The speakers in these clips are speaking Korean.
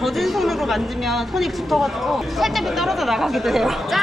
젖은 손으로 만지면 손이 붙어가지고 살짝이 떨어져 나가기도 해요. 짠!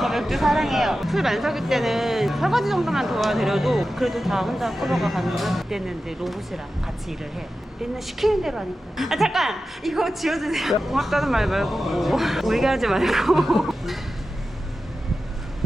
저 맥주 사랑해요. 술 만석일 때는 설거지 정도만 도와드려도 그래도 다 혼자 커버가 가능한 그때는 이제 로봇이랑 같이 일을 해요. 맨날 시키는 대로 하니까. 아 잠깐 이거 지워주세요. 고맙다는 말 말고 뭐 울게 하지 말고.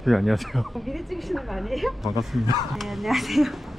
네, 안녕하세요. 미리 찍으시는 거 아니에요? 반갑습니다. 네 안녕하세요.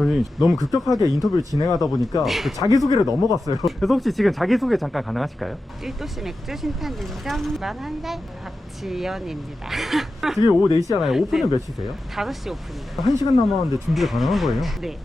저희 너무 급격하게 인터뷰를 진행하다 보니까 그 자기소개를 넘어갔어요. 그래서 혹시 지금 자기소개 잠깐 가능하실까요? 1도씨 맥주 신탄진정 41살 박지연입니다. 지금 오후 4시잖아요. 오픈은 네. 몇 시세요? 5시 오픈이요. 1시간 남았는데 준비가 가능한 거예요? 네.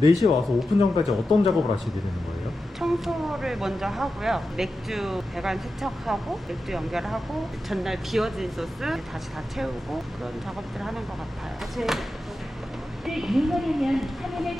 4시에 와서 오픈 전까지 어떤 작업을 하시게 되는 거예요? 청소를 먼저 하고요. 맥주 배관 세척하고 맥주 연결하고 전날 비워진 소스 다시 다 채우고 그런 작업들을 하는 것 같아요. 제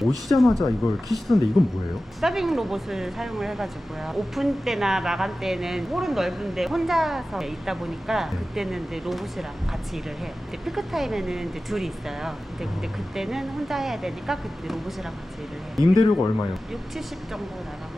오시자마자 이걸 키시던데 이건 뭐예요? 서빙 로봇을 사용을 해가지고요. 오픈 때나 마감 때는 홀은 넓은데 혼자서 있다 보니까 네. 그때는 이제 로봇이랑 같이 일을 해요. 근데 피크 타임에는 이제 둘이 있어요. 근데, 근데 그때는 혼자 해야 되니까 그때 로봇이랑 같이 일을 해요. 임대료가 얼마예요? 6, 70 정도 나가고.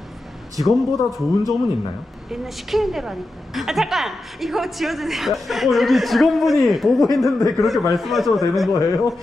직원보다 좋은 점은 있나요? 맨날 시키는 대로 하니까요. 아 잠깐 이거 지워주세요. 어 여기 직원분이 보고 있는데 그렇게 말씀하셔도 되는 거예요?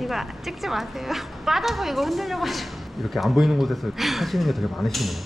이거 찍지 마세요. 빠져서 이거 흔들려가지고. 이렇게 안 보이는 곳에서 하시는 게 되게 많으시네요.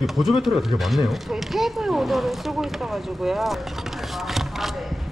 이 보조 배터리가 되게 많네요. 저희 테이블 오더를 쓰고 있어가지고요.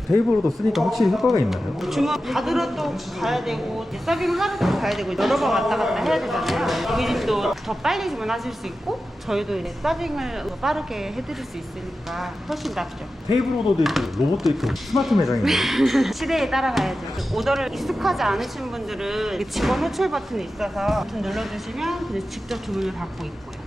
테이블로도 쓰니까 확실히 효과가 있나요? 주문 받으러 또 가야 되고 이제 서빙 하러 또 가야 되고 여러 번 왔다 갔다 해야 되잖아요. 고객님도 더 빨리 주문하실 수 있고 저희도 이제 서빙을 더 빠르게 해드릴 수 있으니까 훨씬 낫죠. 테이블로도 있고 로봇도 있고 스마트 매장이네요. 시대에 따라가야죠. 오더를 익숙하지 않으신 분들은 직원 호출 버튼이 있어서 버튼 눌러주시면 직접 주문을 받고 있고요.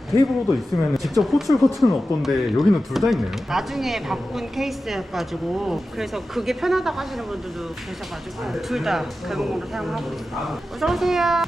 테이블로도 있으면 직접 호출 버튼은 없던데 여기는 둘 다 있네요. 나중에 바꾼 케이스여가지고 그래서 그게 편하다고 하시는 분들도 계셔가지고 둘 다 개봉으로 사용하고 있어요. 어서 오세요.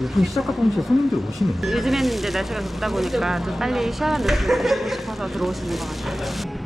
오픈 시작과 동시에 손님들이 오시네요. 요즘에는 이제 날씨가 덥다 보니까 좀 빨리 시원한 느낌을 드시고 싶어서 들어오시는 것 같아요.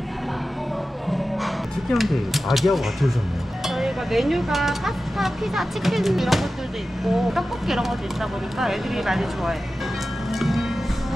특이한 게 아기하고 같이 오셨네요. 저희가 메뉴가 파스타, 피자, 치킨 이런 것들도 있고 떡볶이 이런 것도 있다 보니까 애들이 많이 좋아해요.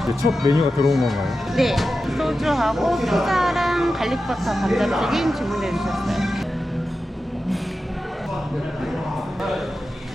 이제 첫 메뉴가 들어온 건가요? 네. 소주하고 피자랑 갈릭버터 감자튀김 주문해 주셨어요.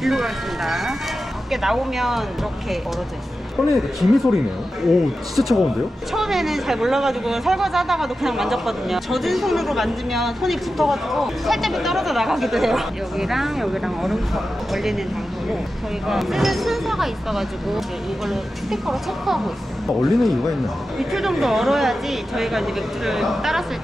일로 가겠습니다. 밖에 나오면 이렇게 얼어져 있어요. 꺼내니까 기미 소리네요. 오, 진짜 차가운데요? 처음에는 잘 몰라가지고 설거지 하다가도 그냥 만졌거든요. 젖은 손으로 만지면 손이 붙어가지고 살짝이 떨어져 나가기도 해요. 여기랑 여기랑 얼음컵 올리는 장소고 저희가 쓰는 순서가 있어가지고 이제 이걸로 스티커로 체크하고 있어요. 아, 얼리는 이유가 있나요? 이틀 정도 얼어야지 저희가 이제 맥주를 따랐을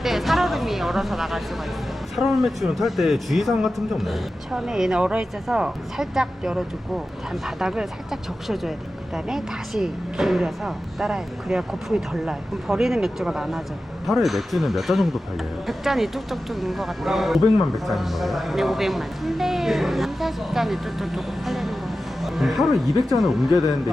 때 살얼음이 얼어서 나갈 수가 있어요. 사람 매출은 탈 때 주의사항 같은 게 없나요? 처음에 얘는 얼어 있어서 살짝 열어주고 단 바닥을 살짝 적셔줘야 돼. 그 다음에 다시 기울여서 따라야 돼. 그래야 거품이 덜 나요. 그럼 버리는 맥주가 많아져. 하루에 맥주는 몇 잔 정도 팔려요? 100잔 이쪽저쪽인 것 같아요. 500만 100잔인 거예요? 네, 500만. 근데 3, 40잔 이쪽저쪽 팔리는 것 같아요. 그럼 하루에 200잔을 옮겨야 되는데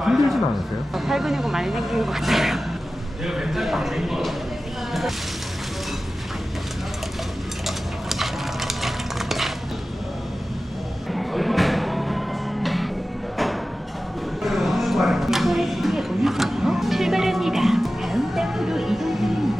힘들진 않으세요? 팔 근육은 많이 생긴 것 같아요.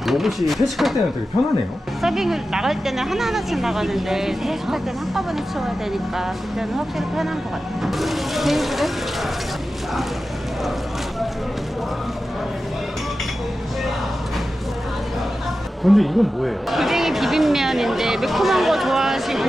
로봇이 회식할 때는 되게 편하네요. 서빙을 나갈 때는 하나하나씩 나가는데 회식할 때는 한꺼번에 치워야 되니까 그때는 확실히 편한 것 같아요. 테이블은 근데 이건 뭐예요? 고등이 비빔면인데 매콤한 거 좋아하시고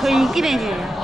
저희 인기 메뉴예요.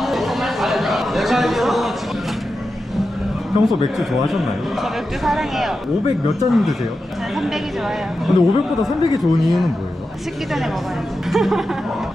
평소 맥주 좋아하셨나요? 저 맥주 사랑해요. 500 몇 잔 드세요? 저 300이 좋아요. 근데 500보다 300이 좋은 이유는 뭐예요? 식기 전에 먹어요.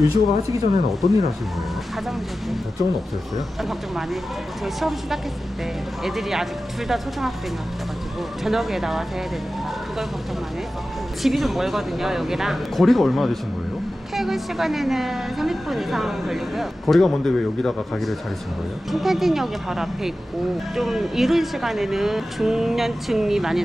요식업 하시기 전에는 어떤 일 하시는 거예요? 가정주부. 걱정은 없으셨어요? 걱정 많이 했죠. 저 시험 시작했을 때 애들이 아직 둘 다 초등학생이었어가지고 저녁에 나와서 해야 되니까 그걸 걱정 많이 했었고 집이 좀 멀거든요 여기랑 거리가 얼마나 되신 거예요? 출퇴근 시간에는 30분 이상 걸리고요. 거리가 먼데 왜 여기다가 가기를 차리신 거예요? 신탄진역이 바로 앞에 있고 좀 이른 시간에는 중년층이 많이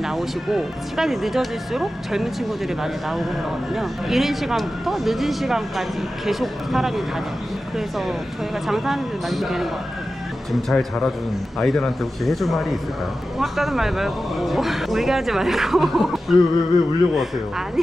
나오시고 시간이 늦어질수록 젊은 친구들이 많이 나오고 그러거든요. 이른 시간부터 늦은 시간까지 계속 사람이 다녀요. 그래서 저희가 장사하는 데 많이 되는 것 같아요. 지금 잘 자라준 아이들한테 혹시 해줄 말이 있을까요? 고맙다는 말 말고 뭐 울게 하지 말고 왜 왜 왜 울려고 하세요? 아니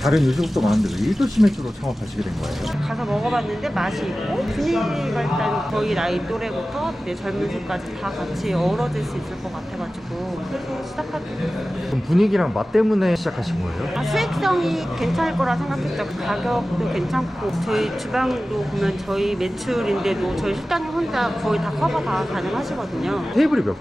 다른 요식업도 많은데 왜 1도시 맥주로 창업하시게 된 거예요? 가서 먹어봤는데 맛이 있고 분위기가 일단 저희 나이 또래부터 내 젊은이까지 다 같이 어우러질 수 있을 것 같아가지고 그래서 시작하게 됐어요. 그럼 분위기랑 맛 때문에 시작하신 거예요? 아, 수익성이 괜찮을 거라 생각했죠. 가격도 괜찮고 저희 주방도 보면 저희 매출인데도 저희 식당이 혼자 거의 다 커버가 가능하시거든요. 테이블이 몇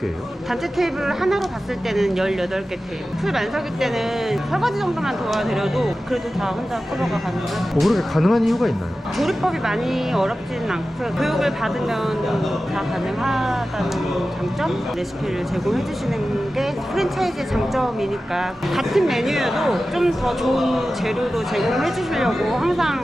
개예요? 단체 테이블 하나로 봤을 때는 18개 테이블. 풀 만석 일 때는 설거지 정도만 도와드려도 그래도 다 혼자 커버가 가능해요. 뭐 그렇게 가능한 이유가 있나요? 조리법이 많이 어렵지는 않고요. 교육을 받으면 다 가능하다는 장점? 레시피를 제공해 주시는 게 프랜차이즈의 장점이니까 같은 메뉴여도 좀 더 좋은 재료로 제공해 주시려고 항상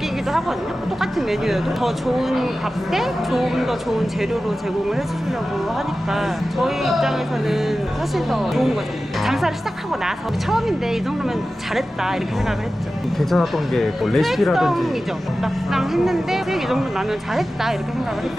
바뀌기도 하거든요. 똑같은 메뉴여도 더 좋은 값에 좀더 좋은 재료로 제공을 해 주시려고 하니까 저희 입장에서는 훨씬 더 좋은 거죠. 장사를 시작하고 나서 처음인데 이 정도면 잘했다 이렇게 생각을 했죠. 괜찮았던 게뭐 레시피라든지 수익성이죠. 막상 했는데 수익 이 정도 나면 잘했다 이렇게 생각을 했죠.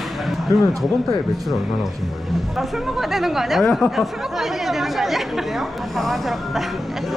그러면 저번 달에 매출 얼마 나오신 거예요? 나 술 먹어야 되는 거 아니야? 아니야. 야, 술 먹고 해야 되는 거 아니야? 아, 당황스럽다.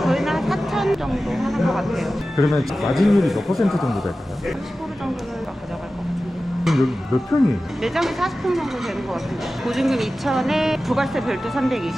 저희는 한 4천 정도 하는 것 같아요. 그러면 마진율이 몇 퍼센트 정도 될까요? 15% 정도는 가져갈 것 같은데. 그럼 여기 몇 평이에요? 매장이 40평 정도 되는 것 같은데. 보증금 2천에 부가세 별도 320.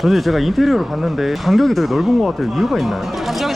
전에 제가 인테리어를 봤는데 간격이 되게 넓은 것 같아요. 이유가 있나요? 간격이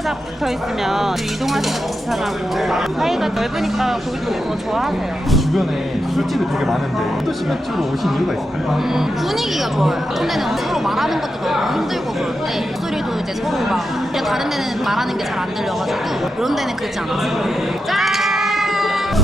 따닥따닥 붙어 있으면 이동하기가 불편하고 사이가 넓으니까 고객님들이 더 좋아하세요. 주변에 술집이 되게 많은데 또 시 맥주로 오신 이유가 있을까요? 분위기가 좋아요. 어떤 데는 서로 말하는 것도 너무 힘들고 때 목소리도 이제 서로 막 그냥 다른 데는 말하는 게 잘 안 들려가지고 이런 데는 그렇지 않았어요. 짠!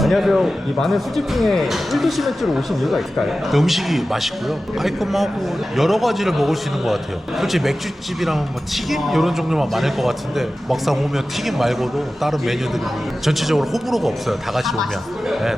안녕하세요. 이 많은 술집 중에 1도 시 맥주로 오신 이유가 있을까요? 음식이 맛있고요. 깔끔하고 여러 가지를 먹을 수 있는 것 같아요. 솔직히 맥주집이랑 뭐 튀김 이런 종류만 많을 것 같은데 막상 오면 튀김 말고도 다른 메뉴들이 전체적으로 호불호가 없어요. 다 같이 오면. 네.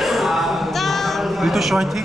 일도쇼 화이팅!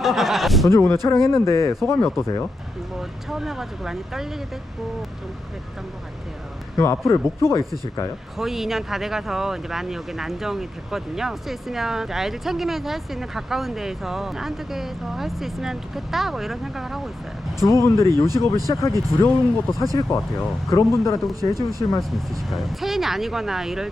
전주 오늘 촬영했는데 소감이 어떠세요? 뭐 처음 해가지고 많이 떨리기도 했고 좀 그랬던 것 같아요. 그럼 앞으로의 목표가 있으실까요? 거의 2년 다 돼가서 이제 많이 여기는 안정이 됐거든요. 할 수 있으면 아이들 챙기면서 할 수 있는 가까운 데에서 한두 개에서 할 수 있으면 좋겠다 뭐 이런 생각을 하고 있어요. 주부분들이 요식업을 시작하기 두려운 것도 사실일 것 같아요. 그런 분들한테 혹시 해주실 말씀 있으실까요? 체인이 아니거나 이럴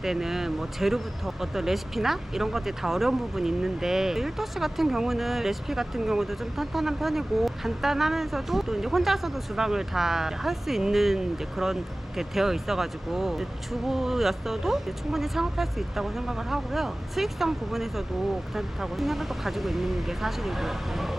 때는 뭐 재료부터 어떤 레시피나 이런 것들이 다 어려운 부분이 있는데 일도씨 같은 경우는 레시피 같은 경우도 좀 탄탄한 편이고 간단하면서도 또 이제 혼자서도 주방을 다 할 수 있는 이제 그런 게 되어 있어가지고 주부였어도 충분히 창업할 수 있다고 생각을 하고요. 수익성 부분에서도 괜찮다고 생각을 또 가지고 있는 게 사실이고요.